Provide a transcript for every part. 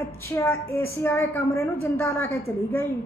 ਅੱਛਾ ਏਸੀ ਵਾਲੇ ਕਮਰੇ ਨੂੰ ਜਿੰਦਾ ਲਾ ਕੇ ਚਲੀ ਗਈ।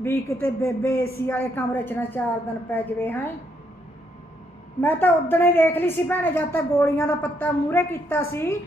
ਵੀ ਕਿਤੇ ਬੇਬੇ ਏਸੀ ਵਾਲੇ ਕਮਰੇ 'ਚ ਨਾ ਚਾਰ ਦਿਨ ਪੈ ਜਵੇ ਹੈ? ਮੈਂ ਤਾਂ ਉਦਣ ਹੀ ਦੇਖ ਲਈ ਸੀ ਭੈਣੇ ਜਦ ਤੱਕ ਗੋਲੀਆਂ ਦਾ ਪੱਤਾ ਮੂਹਰੇ ਕੀਤਾ ਸੀ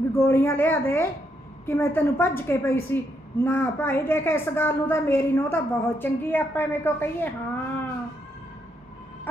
ਵੀ ਗੋਲੀਆਂ ਲਿਆ ਦੇ ਕਿ ਮੈਂ ਤੈਨੂੰ ਭੱਜ ਕੇ ਪਈ ਸੀ। ਨਾ ਭਾਈ ਦੇਖ ਇਸ ਗੱਲ ਨੂੰ ਤਾਂ ਮੇਰੀ ਨੂੰ ਤਾਂ ਬਹੁਤ ਚੰਗੀ ਆ, ਆਪਾਂ ਐਵੇਂ ਕਿਉਂ ਕਹੀਏ? ਹਾਂ।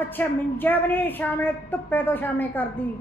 ਅੱਛਾ ਮਿੰਜਾ ਵੀ ਨਹੀਂ ਸ਼ਾਮੇ ਧੁੱਪੇ ਤੋਂ ਸ਼ਾਮੇ ਕਰਦੀ।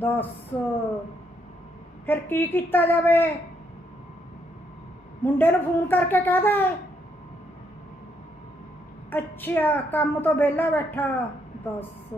ਦੱਸ। ਫਿਰ ਕੀ ਕੀਤਾ ਜਾਵੇ? ਮੁੰਡੇ ਨੂੰ ਫੋਨ ਕਰਕੇ ਕਹਿ ਦੇ। ਅੱਛਾ ਕੰਮ ਤੋਂ ਵਿਹਲਾ ਬੈਠਾ। ਦੱਸ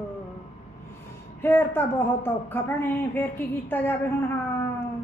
ਫੇਰ ਤਾਂ ਬਹੁਤ ਔਖਾ ਭੈਣੇ, ਫੇਰ ਕੀ ਕੀਤਾ ਜਾਵੇ ਹੁਣ? ਹਾਂ।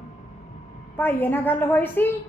ਭਾਈਏ ਨਾਲ ਗੱਲ ਹੋਈ ਸੀ?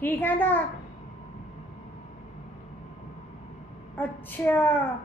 ਕੀ ਕਹਿੰਦਾ? ਅੱਛਾ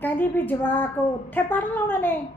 ਕਹਿੰਦੀ ਵੀ ਜਵਾਕ ਉੱਥੇ ਪੜਨ ਲਾਉਣੇ ਨੇ।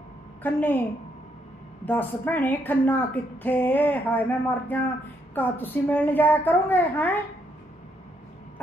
ਖੰਨੇ। ਦੱਸ ਭੈਣੇ, ਖੰਨਾ ਕਿੱਥੇ? ਹਾਏ, ਮੈਂ ਮਰ ਜਾ। ਕਾ ਤੁਸੀਂ ਮਿਲਣ ਜਾਇਆ ਕਰੋਗੇ, ਹੈ?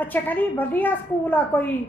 ਅੱਛਾ, ਕਹਿੰਦੀ ਵਧੀਆ ਸਕੂਲ ਆ ਕੋਈ।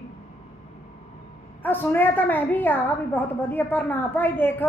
ਆ ਸੁਣਿਆ ਤਾਂ ਮੈਂ ਵੀ ਆ, ਵੀ ਬਹੁਤ ਵਧੀਆ, ਪਰ ਨਾ ਭਾਈ ਦੇਖ,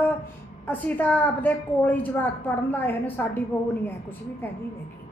ਅਸੀਂ ਤਾਂ ਆਪਦੇ ਕੋਲ ਹੀ ਜਵਾਕ ਪੜਨ ਲਾਏ ਹੋਏ ਨੇ, ਸਾਡੀ ਬਹੂ ਨਹੀਂ ਹੈ ਕੁਝ ਵੀ ਕਹਿੰਦੀ ਹੈਗੀ।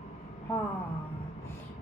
ਹਾਂ।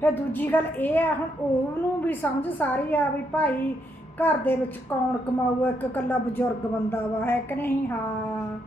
ਫਿਰ ਦੂਜੀ ਗੱਲ ਇਹ ਆ, ਹੁਣ ਉਹਨੂੰ ਵੀ ਸਮਝ ਸਾਰੀ ਆ, ਵੀ ਭਾਈ ਘਰ ਦੇ ਵਿੱਚ ਕੌਣ ਕਮਾਊ ਇੱਕ ਇਕੱਲਾ ਬਜ਼ੁਰਗ ਬੰਦਾ ਵਾ, ਹੈ ਕਿ ਨਹੀਂ? ਹਾਂ।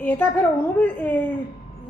ਇਹ ਤਾਂ ਫਿਰ ਉਹਨੂੰ ਵੀ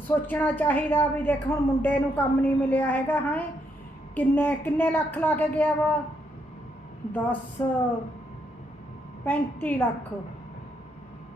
ਸੋਚਣਾ ਚਾਹੀਦਾ ਵੀ ਦੇਖ ਹੁਣ ਮੁੰਡੇ ਨੂੰ ਕੰਮ ਨਹੀਂ ਮਿਲਿਆ ਹੈਗਾ, ਹਾਂ? ਕਿੰਨੇ ਕਿੰਨੇ ਲੱਖ ਲਾ ਕੇ ਗਿਆ ਵਾ? 10 35 ਲੱਖ।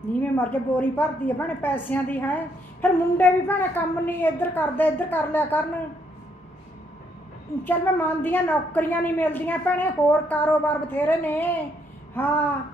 ਨੀਵੇਂ ਮਰ ਕੇ ਬੋਰੀ ਭਰਦੀ ਹੈ ਭੈਣੇ ਪੈਸਿਆਂ ਦੀ, ਹੈ? ਫਿਰ ਮੁੰਡੇ ਵੀ ਭੈਣੇ ਕੰਮ ਨਹੀਂ, ਇੱਧਰ ਕਰਦੇ, ਇੱਧਰ ਕਰ ਲਿਆ ਕਰਨ। ਚੱਲ ਮੈਂ ਮੰਨਦੀ ਹਾਂ ਨੌਕਰੀਆਂ ਨਹੀਂ ਮਿਲਦੀਆਂ ਭੈਣੇ, ਹੋਰ ਕਾਰੋਬਾਰ ਬਥੇਰੇ ਨੇ। ਹਾਂ।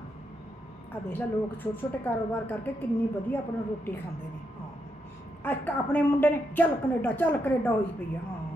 ਆ ਦੇਖ ਲੈ ਲੋਕ ਛੋਟੇ ਛੋਟੇ ਕਾਰੋਬਾਰ ਕਰਕੇ ਕਿੰਨੀ ਵਧੀਆ ਆਪਣਾ ਰੋਟੀ ਖਾਂਦੇ ਨੇ। ਹਾਂ। ਇੱਕ ਆਪਣੇ ਮੁੰਡੇ ਨੇ, ਚੱਲ ਕੈਨੇਡਾ ਚੱਲ ਕੈਨੇਡਾ ਹੋਈ ਪਈ ਆ। ਹਾਂ।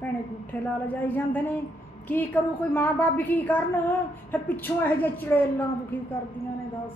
ਭੈਣੇ ਗੁੱਠੇ ਲਾ ਲਜਾਈ ਜਾਂਦੇ ਨੇ। ਕੀ ਕਰੂ ਕੋਈ ਮਾਂ-ਬਾਪ ਵੀ ਕੀ ਕਰਨ? ਫਿਰ ਪਿੱਛੋਂ ਇਹੋ ਜਿਹੇ ਚੜੇਲਾਂ ਦੁਖੀ ਕਰਦੀਆਂ ਨੇ, ਦੱਸ।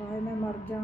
ਹਾਏ, ਮੈਂ ਮਰ ਜਾ।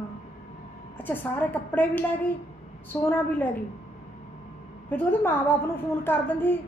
ਅੱਛਾ, ਸਾਰੇ ਕੱਪੜੇ ਵੀ ਲੈ ਗਈ, ਸੋਨਾ ਵੀ ਲੈ ਗਈ। ਫਿਰ ਤੂੰ ਉਹਦੇ ਮਾਂ-ਬਾਪ ਨੂੰ ਫੋਨ ਕਰ ਦਿੰਦੀ।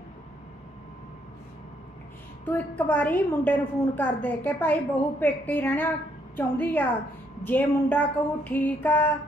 ਤੂੰ ਇੱਕ ਵਾਰੀ ਮੁੰਡੇ ਨੂੰ ਫੋਨ ਕਰ ਦੇ ਕਿ ਭਾਈ ਬਹੂ ਪੇਕੇ ਹੀ ਰਹਿਣਾ ਚਾਹੁੰਦੀ ਆ। ਜੇ ਮੁੰਡਾ ਕਹੂ ਠੀਕ ਆ,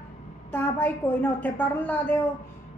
ਤਾਂ ਭਾਈ ਕੋਈ ਨਾ ਉੱਥੇ ਪੜਨ ਲਾ ਦਿਓ।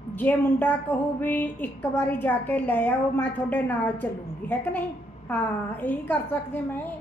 ਜੇ ਮੁੰਡਾ ਕਹੂ ਵੀ ਇੱਕ ਵਾਰੀ ਜਾ ਕੇ ਲੈ ਆਓ, ਮੈਂ ਤੁਹਾਡੇ ਨਾਲ ਚੱਲੂੰਗੀ, ਹੈ ਕਿ ਨਹੀਂ? ਹਾਂ, ਇਹੀ ਕਰ ਸਕਦੇ ਮੈਂ।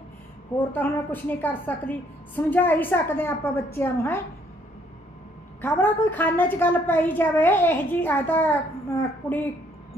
ਹੋਰ ਤਾਂ ਹੁਣ ਮੈਂ ਕੁਝ ਨਹੀਂ ਕਰ ਸਕਦੀ। ਸਮਝਾ ਹੀ ਸਕਦੇ ਹਾਂ ਆਪਾਂ ਬੱਚਿਆਂ ਨੂੰ, ਹੈ? ਖਬਰਾਂ ਕੋਈ ਖਾਨੇ 'ਚ ਗੱਲ ਪਈ ਜਾਵੇ ਇਹ ਜੀ ਆ ਤਾਂ ਅਮ, ਕੁੜੀ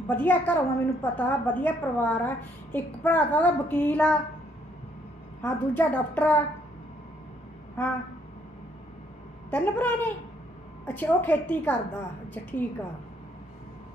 ਵਧੀਆ ਘਰੋਂ ਆ ਮੈਨੂੰ ਪਤਾ ਵਧੀਆ ਪਰਿਵਾਰ ਆ ਇੱਕ ਭਰਾ ਤਾਂ ਉਹਦਾ ਵਕੀਲ ਆ ਹਾਂ ਦੂਜਾ ਡਾਕਟਰ ਆ ਹਾਂ ਤਿੰਨ ਭਰਾ ਨੇ? ਅੱਛਾ ਉਹ ਖੇਤੀ ਕਰਦਾ ਅੱਛਾ ਠੀਕ ਆ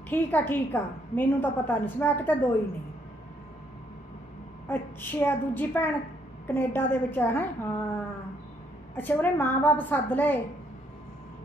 ਠੀਕ ਆ ਠੀਕ ਆ ਮੈਨੂੰ ਤਾਂ ਪਤਾ ਨਹੀਂ ਸੀ ਮੈਂ ਕਿਤੇ ਦੋ ਹੀ ਨੇ ਅੱਛਾ ਦੂਜੀ ਭੈਣ ਕੈਨੇਡਾ ਦੇ ਵਿੱਚ ਆ ਹੈਂ? ਹਾਂ ਅੱਛਾ ਉਹਨੇ ਮਾਂ-ਬਾਪ ਸੱਦ ਲਏ।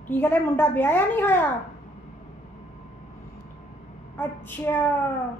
ਕੀ ਕਹਿੰਦੇ, ਮੁੰਡਾ ਵਿਆਹਿਆ ਨਹੀਂ ਹੋਇਆ? ਅੱਛਾ।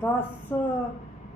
ਬਸ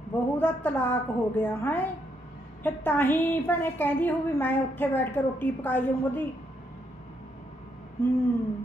ਬਹੂ ਦਾ ਤਲਾਕ ਹੋ ਗਿਆ ਹੈ? ਫਿਰ ਤਾਂ ਹੀ ਭੈਣੇ ਕਹਿੰਦੀ ਹੋ ਵੀ ਮੈਂ ਉੱਥੇ ਬੈਠ ਕੇ ਰੋਟੀ ਪਕਾਈ ਜਾਊਂ ਉਹਦੀ। ਹੂੰ।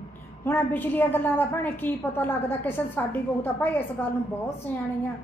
ਹੁਣ ਇਹ ਪਿਛਲੀਆਂ ਗੱਲਾਂ ਦਾ ਭੈਣੇ ਕੀ ਪਤਾ ਲੱਗਦਾ, ਕਿਸੇ ਸਾਡੀ ਬਹੂ ਤਾਂ ਭਾਈ ਇਸ ਗੱਲ ਨੂੰ ਬਹੁਤ ਸਿਆਣੀ ਆ।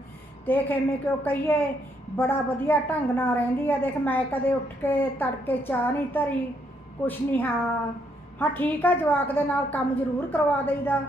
ਦੇਖ ਐਵੇਂ ਕਿਉਂ ਕਹੀਏ, ਬੜਾ ਵਧੀਆ ਢੰਗ ਨਾਲ ਰਹਿੰਦੀ ਆ। ਦੇਖ ਮੈਂ ਕਦੇ ਉੱਠ ਕੇ ਤੜਕੇ ਚਾਹ ਨਹੀਂ ਧਰੀ। ਕੁਛ ਨਹੀਂ ਹਾਂ। ਹਾਂ, ਠੀਕ ਆ, ਜਵਾਕ ਦੇ ਨਾਲ ਕੰਮ ਜ਼ਰੂਰ ਕਰਵਾ ਦੇਈਦਾ।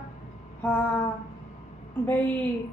ਹਾਂ, ਬਈ,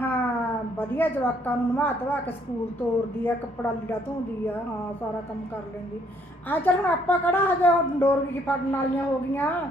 ਹਾਂ, ਵਧੀਆ ਜਵਾਕਾਂ ਨੂੰ ਨਵਾ ਧਵਾ ਕੇ ਸਕੂਲ ਤੋਰਦੀ ਆ, ਕੱਪੜਾ ਲੀੜਾ ਧੋਂਦੀ ਆ, ਹਾਂ, ਸਾਰਾ ਕੰਮ ਕਰ ਲੈਂਦੀ। ਆ ਚੱਲ ਹੁਣ ਆਪਾਂ ਕਿਹੜਾ ਹਜੇ ਡੋਰ ਵੀ ਫੜਨ ਵਾਲੀਆਂ ਹੋ ਗਈਆਂ?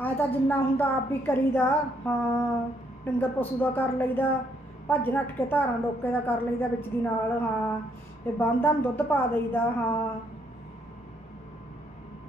ਆ ਤਾਂ ਜਿੰਨਾ ਹੁੰਦਾ ਆਪ ਹੀ ਕਰੀਦਾ, ਹਾਂ, ਡੰਗਰ ਪਸ਼ੂ ਦਾ ਕਰ ਲਈਦਾ, ਭੱਜ ਨੱਠ ਕੇ ਧਾਰਾਂ ਡੋਕੇ ਦਾ ਕਰ ਲਈਦਾ ਵਿੱਚ ਦੀ ਨਾਲ, ਹਾਂ, ਤੇ ਬੰਦਾਂ ਨੂੰ ਦੁੱਧ ਪਾ ਦੇਈਦਾ, ਹਾਂ।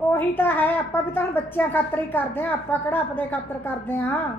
ਉਹੀ ਤਾਂ ਹੈ, ਆਪਾਂ ਵੀ ਤਾਂ ਹੁਣ ਬੱਚਿਆਂ ਖਾਤਰ ਹੀ ਕਰਦੇ ਆ ਆਪਾਂ ਕਿਹੜਾ ਆਪਦੇ ਖਾਤਰ ਕਰਦੇ ਆ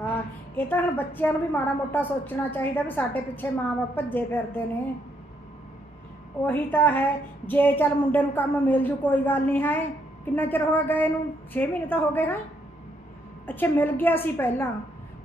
ਹਾਂ, ਇਹ ਤਾਂ ਹੁਣ ਬੱਚਿਆਂ ਨੂੰ ਵੀ ਮਾੜਾ ਮੋਟਾ ਸੋਚਣਾ ਚਾਹੀਦਾ ਵੀ ਸਾਡੇ ਪਿੱਛੇ ਮਾਂ-ਬਾਪ ਭੱਜੇ ਫਿਰਦੇ ਨੇ। ਉਹੀ ਤਾਂ ਹੈ, ਜੇ ਚੱਲ ਮੁੰਡੇ ਨੂੰ ਕੰਮ ਮਿਲ ਜੂ, ਕੋਈ ਗੱਲ ਨਹੀਂ, ਹੈ? ਕਿੰਨਾ ਚਿਰ ਹੋ ਗਿਆ ਇਹਨੂੰ? 6 ਮਹੀਨੇ ਤਾਂ ਹੋ ਗਏ, ਹੈ? ਅੱਛਾ, ਮਿਲ ਗਿਆ ਸੀ ਪਹਿਲਾਂ।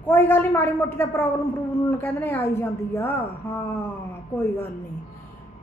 ਕੋਈ ਗੱਲ ਨਹੀਂ, ਮਾੜੀ ਮੋਟੀ ਤਾਂ ਪ੍ਰੋਬਲਮ ਪ੍ਰੋਬਲਮ ਕਹਿੰਦੇ ਨੇ, ਆਈ ਜਾਂਦੀ ਆ। ਹਾਂ, ਕੋਈ ਗੱਲ ਨਹੀਂ।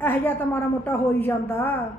ਇਹੋ ਜਿਹਾ ਤਾਂ ਮਾੜਾ ਮੋਟਾ ਹੋ ਹੀ ਜਾਂਦਾ।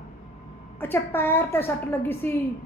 ਅੱਛਾ, ਪੈਰ ਤੇ ਸੱਟ ਲੱਗੀ ਸੀ।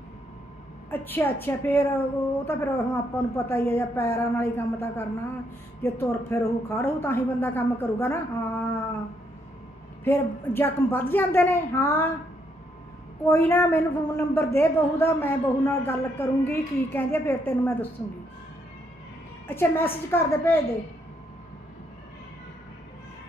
ਅੱਛਾ ਅੱਛਾ, ਫਿਰ ਉਹ ਤਾਂ ਫਿਰ ਹੁਣ ਆਪਾਂ ਨੂੰ ਪਤਾ ਹੀ ਹੈ ਜਾਂ ਪੈਰਾਂ ਨਾਲ ਹੀ ਕੰਮ ਤਾਂ ਕਰਨਾ। ਜੇ ਤੁਰ ਫਿਰ ਉਹ ਖੜੂ ਤਾਂ ਹੀ ਬੰਦਾ ਕੰਮ ਕਰੂਗਾ ਨਾ। ਹਾਂ। ਫਿਰ ਜ਼ਖਮ ਵੱਧ ਜਾਂਦੇ ਨੇ, ਹਾਂ। ਕੋਈ ਨਾ, ਮੈਨੂੰ ਫੋਨ ਨੰਬਰ ਦੇ ਬਹੂ ਦਾ, ਮੈਂ ਬਹੂ ਨਾਲ ਗੱਲ ਕਰੂੰਗੀ, ਕੀ ਕਹਿੰਦੀ ਆ, ਫਿਰ ਤੈਨੂੰ ਮੈਂ ਦੱਸੂੰਗੀ। ਅੱਛਾ ਮੈਸੇਜ ਕਰ ਦੇ ਭੇਜ ਦੇ।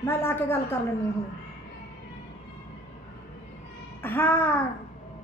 ਮੈਂ ਲਾ ਕੇ ਗੱਲ ਕਰ ਲੈਂਦੀ ਹੁਣ। ਹਾਂ,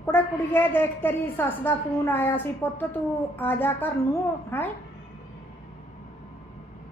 ਕੁੜੇ ਕੁੜੀਏ, ਦੇਖ ਤੇਰੀ ਸੱਸ ਦਾ ਫੋਨ ਆਇਆ ਸੀ, ਪੁੱਤ ਤੂੰ ਆ ਜਾ ਘਰ ਨੂੰ, ਹੈ?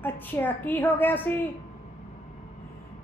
ਅੱਛਾ, ਕੀ ਹੋ ਗਿਆ ਸੀ?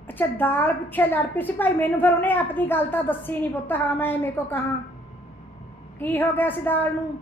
ਅੱਛਾ, ਦਾਲ ਪਿੱਛੇ ਲੜ ਪਈ ਸੀ ਭਾਈ, ਮੈਨੂੰ ਫਿਰ ਉਹਨੇ ਆਪਣੀ ਗੱਲ ਤਾਂ ਦੱਸੀ ਨਹੀਂ ਪੁੱਤ, ਹਾਂ, ਮੈਂ ਮੇਰੇ ਕੋ ਕਹਾ। ਕੀ ਹੋ ਗਿਆ ਸੀ ਦਾਲ ਨੂੰ?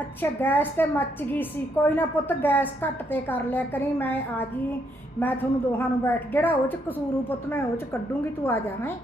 ਅੱਛਾ, ਗੈਸ ਤੇ ਮੱਚ ਗਈ ਸੀ, ਕੋਈ ਨਾ ਪੁੱਤ, ਗੈਸ ਘੱਟ ਤੇ ਕਰ ਲਿਆ ਕਰੀ, ਮੈਂ ਆ ਜੀ ਮੈਂ ਤੁਹਾਨੂੰ ਦੋਹਾਂ ਨੂੰ ਬੈਠ, ਜਿਹੜਾ ਉਹ ਚ ਕਸੂਰੂ ਪੁੱਤ, ਮੈਂ ਉਹ ਚ ਕੱਢੂੰਗੀ, ਤੂੰ ਆ ਜਾ, ਹੈਂ?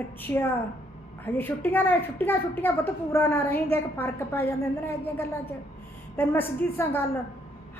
ਅੱਛਾ, ਹਜੇ ਛੁੱਟੀਆਂ ਨੇ, ਛੁੱਟੀਆਂ ਛੁੱਟੀਆਂ ਪੁੱਤ ਪੂਰਾ ਨਾ ਰਹੀ ਦੇਖ ਫ਼ਰਕ ਪੈ ਜਾਂਦੇ ਹੁੰਦੇ ਨੇ ਇਹਦੀਆਂ ਗੱਲਾਂ 'ਚ। ਤੈਨੂੰ ਮੈਂ ਸਿੱਧੀ ਦੱਸਾਂ ਗੱਲ।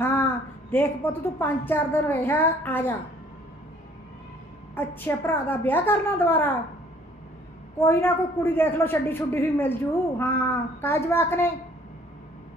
ਹਾਂ, ਦੇਖ ਪੁੱਤ, ਤੂੰ ਪੰਜ ਚਾਰ ਦਿਨ ਰਿਹਾ, ਆ ਜਾ। ਅੱਛਾ ਭਰਾ ਦਾ ਵਿਆਹ ਕਰਨਾ ਦੁਬਾਰਾ। ਕੋਈ ਨਾ, ਕੋਈ ਕੁੜੀ ਦੇਖ ਲਓ, ਛੱਡੀ ਛੁੱਡੀ ਹੋਈ ਮਿਲ ਜੂ। ਹਾਂ ਕਾ ਜਵਾਕ ਨੇ?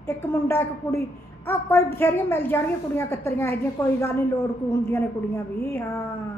ਇੱਕ ਮੁੰਡਾ, ਇੱਕ ਕੁੜੀ। ਆ ਕੋਈ ਬਥੇਰੀਆਂ ਮਿਲ ਜਾਣਗੀਆਂ ਕੁੜੀਆਂ ਕਤਰੀਆਂ, ਇਹ ਜਿਹੀਆਂ ਕੋਈ ਗੱਲ ਨਹੀਂ ਲੋੜ ਕੋ ਹੁੰਦੀਆਂ ਨੇ ਕੁੜੀਆਂ ਵੀ। ਹਾਂ।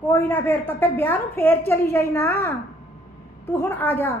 ਕੋਈ ਨਾ ਫਿਰ ਤਾਂ ਫਿਰ ਵਿਆਹ ਨੂੰ ਫੇਰ ਚਲੀ ਜਾਈ ਨਾ। ਤੂੰ ਹੁਣ ਆ ਜਾ।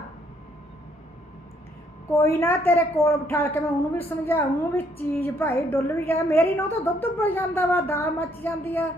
ਕੋਈ ਨਾ ਤੇਰੇ ਕੋਲ ਬਿਠਾਲ ਕੇ ਮੈਂ ਉਹਨੂੰ ਵੀ ਸਮਝਾਉਂ ਵੀ ਚੀਜ਼ ਭਾਈ ਡੁੱਲ ਵੀ ਜਾ ਮੇਰੀ ਨੂੰ ਤਾਂ ਦੁੱਧ ਉੱਬਲ ਜਾਂਦਾ ਵਾ, ਦਾਲ ਮੱਚ ਜਾਂਦੀ ਆ।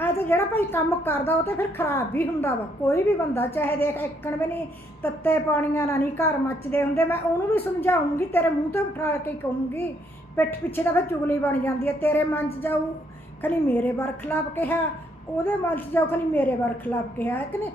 ਆ ਤੇ ਜਿਹੜਾ ਭਾਈ ਕੰਮ ਕਰਦਾ ਉਹ ਤੇ ਫਿਰ ਖਰਾਬ ਵੀ ਹੁੰਦਾ ਵਾ। ਕੋਈ ਵੀ ਬੰਦਾ, ਚਾਹੇ ਦੇਖ ਇੱਕਣ ਵੀ ਨਹੀਂ, ਤੱਤੇ ਪਾਣੀਆਂ ਨਾਲ ਨਹੀਂ ਘਰ ਮੱਚਦੇ ਹੁੰਦੇ, ਮੈਂ ਉਹਨੂੰ ਵੀ ਸਮਝਾਉਂਗੀ ਤੇਰੇ ਮੂੰਹ ਤੇ ਬਿਠਾ ਕੇ ਕਹੂੰਗੀ, ਪਿੱਠ ਪਿੱਛੇ ਤਾਂ ਫਿਰ ਚੁਗਲੀ ਬਣ ਜਾਂਦੀ ਹੈ ਤੇਰੇ ਮਨ 'ਚ ਜਾਊ ਖਨੀ ਮੇਰੇ ਵਰ ਖਿਲਾਫ ਕਿਹਾ ਉਹਦੇ ਮਨ 'ਚ ਜਾਊ ਖਨੀ ਮੇਰੇ ਵਰ ਖਿਲਾਫ ਕਿਹਾ ਕਿ ਨਹੀਂ?